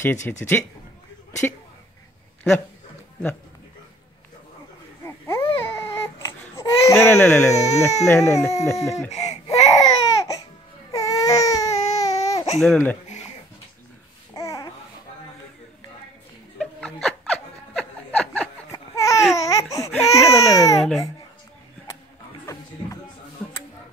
起起起起起，来来，来来来来来来来来来来来来来来。 네네네네네.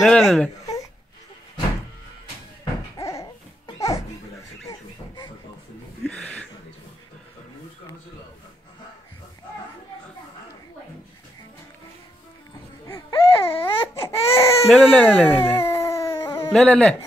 네네네네. 레레레레레레 레레레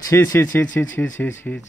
치치치치치치치치 치.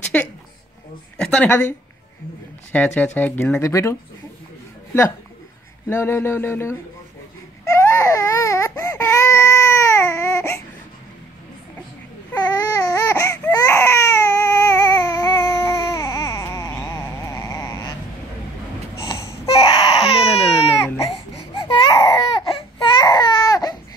치. Está alejadito. छः छः छः गिन लगते पेटू लो लो लो लो लो लो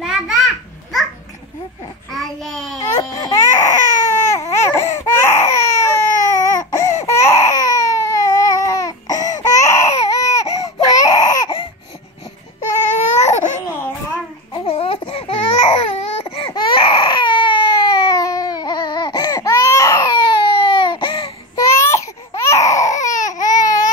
Baba, look. Ale.